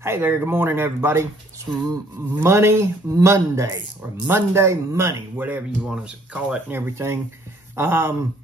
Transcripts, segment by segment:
Hey there, good morning, everybody. It's Money Monday, or Monday Money, whatever you want to call it and everything. Um,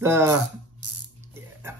the yeah.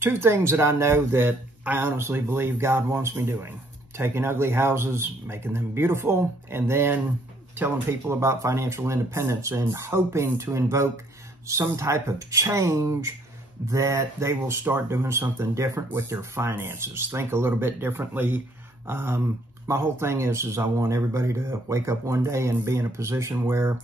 two things that I know that I honestly believe God wants me doing. Taking ugly houses, making them beautiful, and then telling people about financial independence and hoping to invoke some type of change that they will start doing something different with their finances. Think a little bit differently. Um, my whole thing is, is I want everybody to wake up one day and be in a position where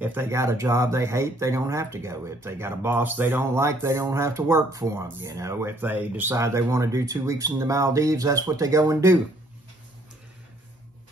if they got a job they hate, they don't have to go. If they got a boss they don't like, they don't have to work for them. You know, if they decide they want to do two weeks in the Maldives, that's what they go and do.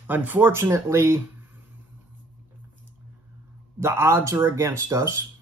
Unfortunately, the odds are against us.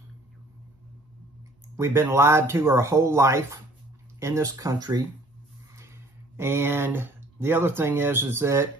We've been lied to our whole life in this country. And the other thing is, is that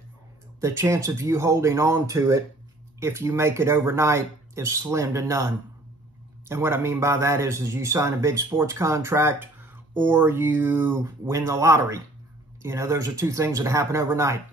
the chance of you holding on to it, if you make it overnight, is slim to none. And what I mean by that is, is you sign a big sports contract or you win the lottery. You know, those are two things that happen overnight.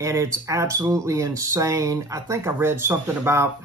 And it's absolutely insane. I think I read something about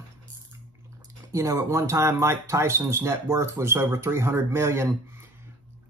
you know, at one time Mike Tyson's net worth was over 300 million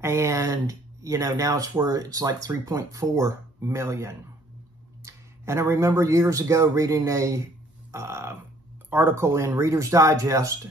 and, you know, now it's where it's like 3.4 million. And I remember years ago reading a uh, article in Reader's Digest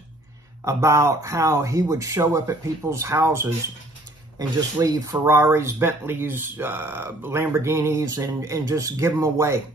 about how he would show up at people's houses and just leave Ferraris, Bentleys, uh, Lamborghinis, and, and just give them away.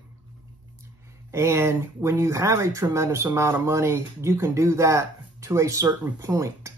And when you have a tremendous amount of money, you can do that to a certain point.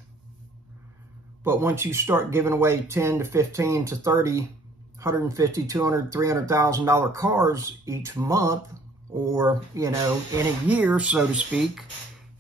But once you start giving away 10 to 15 to 30, 150, 200, 300,000 dollar cars each month or, you know, in a year, so to speak,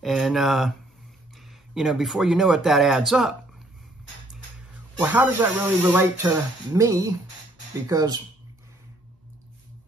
and, uh, you know, before you know it, that adds up. Well, how does that really relate to me? Because,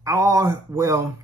oh, well,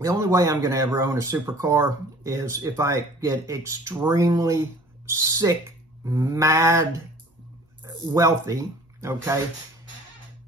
the only way I'm going to ever own a supercar is if I get extremely sick, mad, wealthy, okay?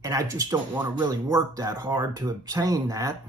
And I just don't want to really work that hard to obtain that.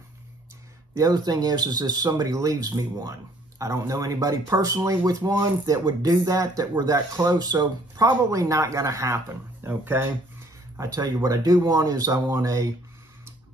The other thing is, is if somebody leaves me one. I don't know anybody personally with one that would do that, that were that close, so probably not going to happen, okay? I tell you what I do want is I want a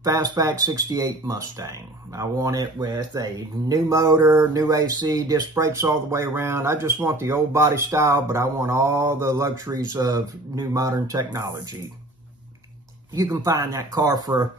Fastback 68 Mustang. I want it with a new motor, new AC, disc brakes all the way around. I just want the old body style, but I want all the luxuries of new modern technology. You can find that car for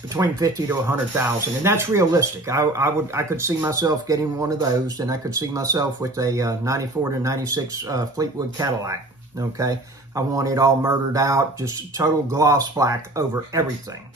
between 50 to 100,000 and that's realistic. I, I, would I could see myself getting one of those and I could see myself with a uh, 94 to 96 uh, Fleetwood Cadillac. Okay. I want it all murdered out, just total gloss black over everything.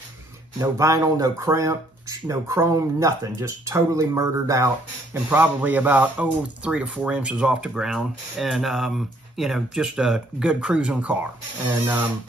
No vinyl, no crimp, no chrome, nothing, just totally murdered out and probably about, oh, three to four inches off the ground. And, um, you know, just a good cruising car. And um,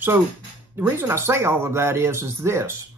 so the reason I say all of that is, is this.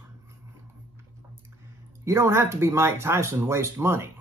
You don't have to be Mike Tyson waste money.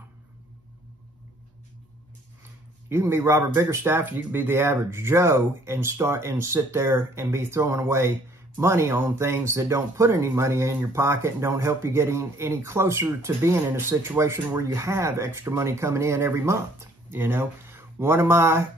You can be Robert Biggerstaff, you can be the average Joe and start and sit there and be throwing away money on things that don't put any money in your pocket and don't help you getting any closer to being in a situation where you have extra money coming in every month. You know, one of my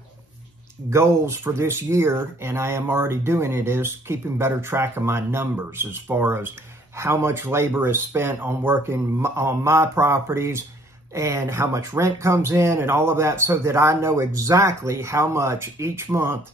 goals for this year, and I am already doing it, is keeping better track of my numbers as far as how much labor is spent on working on my properties and how much rent comes in and all of that so that I know exactly how much each month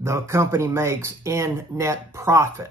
the company makes in net profit,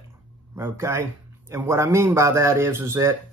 okay? And what I mean by that is, is that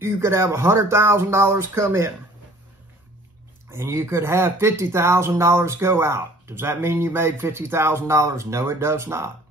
you could have $100,000 come in and you could have $50,000 go out. Does that mean you made $50,000? No, it does not.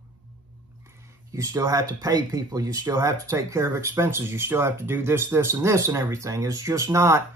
You still have to pay people. You still have to take care of expenses. You still have to do this, this, and this and everything. It's just not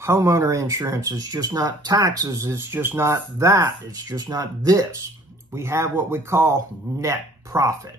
homeowner insurance. It's just not taxes. It's just not that. It's just not this. We have what we call net profit.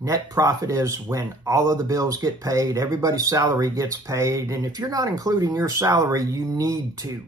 Net profit is when all of the bills get paid, everybody's salary gets paid, and if you're not including your salary, you need to.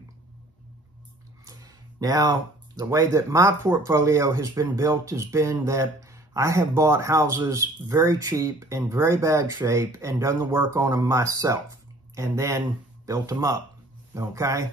Now, the way that my portfolio has been built has been that I have bought houses very cheap in very bad shape and done the work on them myself and then built them up, okay?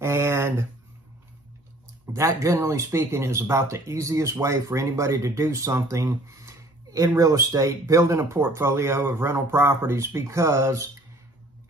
And that, generally speaking, is about the easiest way for anybody to do something in real estate, building a portfolio of rental properties because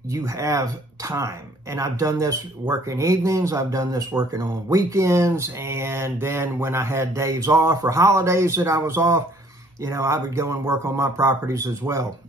you have time. And I've done this working evenings, I've done this working on weekends, and then when I had days off or holidays that I was off, you know, I would go and work on my properties as well.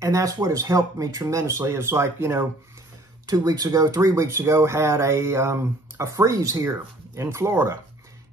And that's what has helped me tremendously. It's like, you know, two weeks ago, three weeks ago, had a, um, a freeze here in Florida.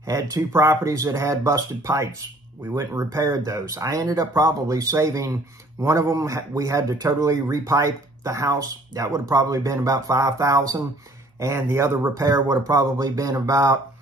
Had two properties that had busted pipes. We went and repaired those. I ended up probably saving one of them. We had to totally repipe the house. That would have probably been about 5000 And the other repair would have probably been about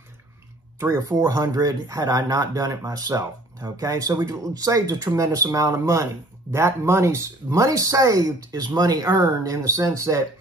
three or 400 had I not done it myself. Okay, so we saved a tremendous amount of money. That money, money saved is money earned in the sense that,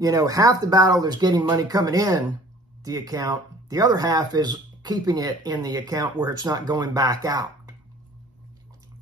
you know, half the battle is getting money coming in the account. The other half is keeping it in the account where it's not going back out.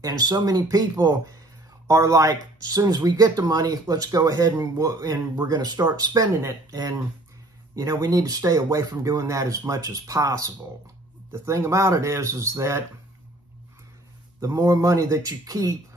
And so many people are like, as soon as we get the money, let's go ahead and, we'll, and we're going to start spending it. And, you know, we need to stay away from doing that as much as possible. The thing about it is, is that the more money that you keep,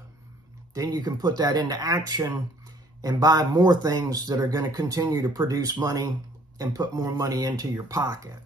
then you can put that into action and buy more things that are going to continue to produce money and put more money into your pocket.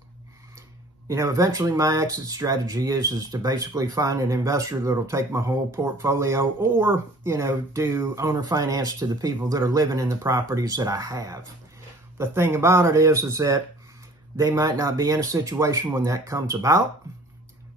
You know, eventually my exit strategy is, is to basically find an investor that'll take my whole portfolio or, you know, do owner finance to the people that are living in the properties that I have. The thing about it is, is that they might not be in a situation when that comes about.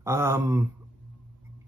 Um,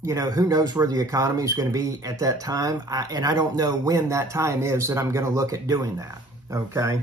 you know, who knows where the economy is going to be at that time. I, and I don't know when that time is that I'm going to look at doing that. Okay.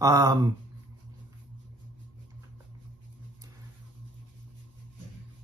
Um,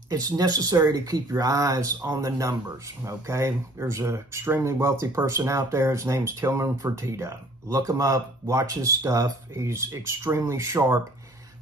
it's necessary to keep your eyes on the numbers, okay? There's an extremely wealthy person out there. His name's Tillman Fertitta. Look him up, watch his stuff. He's extremely sharp,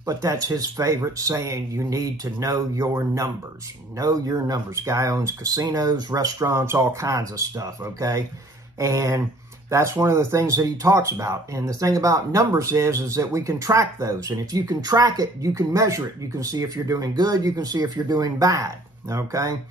but that's his favorite saying. You need to know your numbers. Know your numbers. Guy owns casinos, restaurants, all kinds of stuff, okay? And that's one of the things that he talks about. And the thing about numbers is, is that we can track those. And if you can track it, you can measure it. You can see if you're doing good. You can see if you're doing bad. Okay.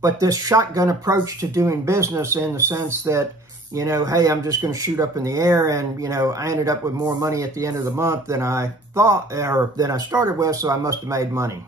But this shotgun approach to doing business in the sense that, you know, hey, I'm just going to shoot up in the air and, you know, I ended up with more money at the end of the month than I thought or than I started with. So I must have made money.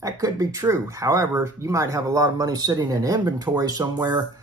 That could be true. However, you might have a lot of money sitting in inventory somewhere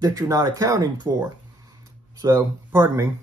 that you're not accounting for. So, pardon me.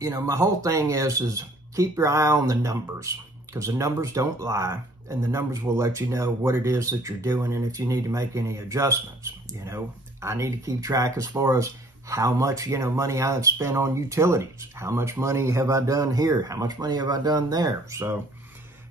You know, my whole thing is, is keep your eye on the numbers because the numbers don't lie and the numbers will let you know what it is that you're doing and if you need to make any adjustments. You know, I need to keep track as far as how much, you know, money I've spent on utilities. How much money have I done here? How much money have I done there? So,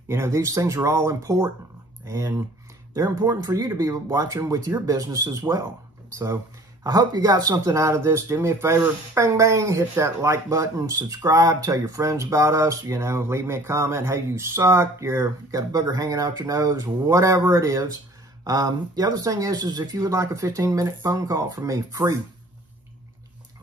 you know, these things are all important and they're important for you to be watching with your business as well. So, I hope you got something out of this. Do me a favor, bang, bang, hit that like button, subscribe, tell your friends about us, you know, leave me a comment. Hey, you suck. You're got a booger hanging out your nose, whatever it is. Um, the other thing is, is if you would like a 15 minute phone call from me, free.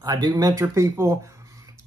I do mentor people.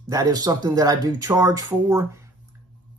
That is something that I do charge for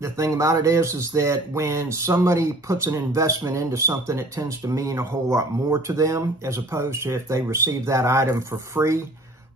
the thing about it is, is that when somebody puts an investment into something, it tends to mean a whole lot more to them as opposed to if they receive that item for free,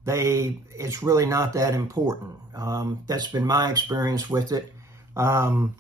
they, it's really not that important. Um, that's been my experience with it. Um,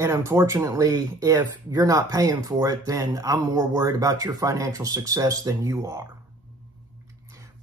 and unfortunately, if you're not paying for it, then I'm more worried about your financial success than you are.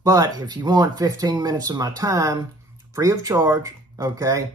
But if you want 15 minutes of my time, free of charge, okay,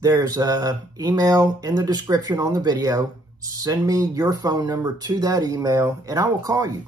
there's a email in the description on the video. Send me your phone number to that email and I will call you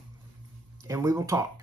and we will talk.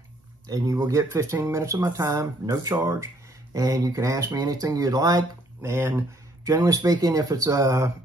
And you will get 15 minutes of my time, no charge. And you can ask me anything you'd like. And generally speaking, if it's a,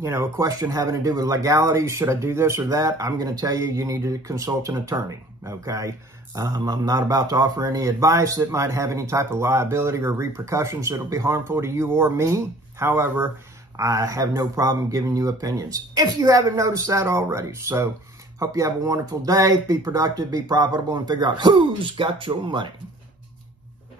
you know, a question having to do with legality, should I do this or that? I'm going to tell you, you need to consult an attorney. Okay. Um, I'm not about to offer any advice that might have any type of liability or repercussions that'll be harmful to you or me. However, I have no problem giving you opinions if you haven't noticed that already. So, hope you have a wonderful day. Be productive, be profitable, and figure out who's got your money.